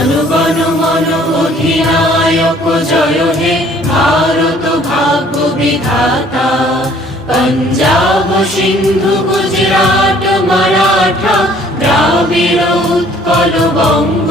জনগণ মন অধিনায়ক জয় হে ভারত ভাগ্য বিধাতা। পঞ্জাব সিন্ধু গুজরাট মারাঠা দ্রাবিড় উৎকল বঙ্গ।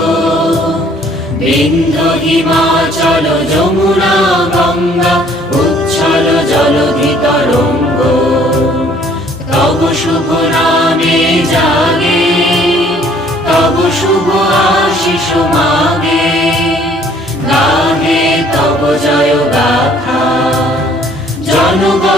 বিন্ধু হিমাচল যমুনা গঙ্গা উচ্ছল জলধি তরঙ্গ তব শুভ নামে জাগে, তব শুভ আশিষ জয় গাথা। জনগণ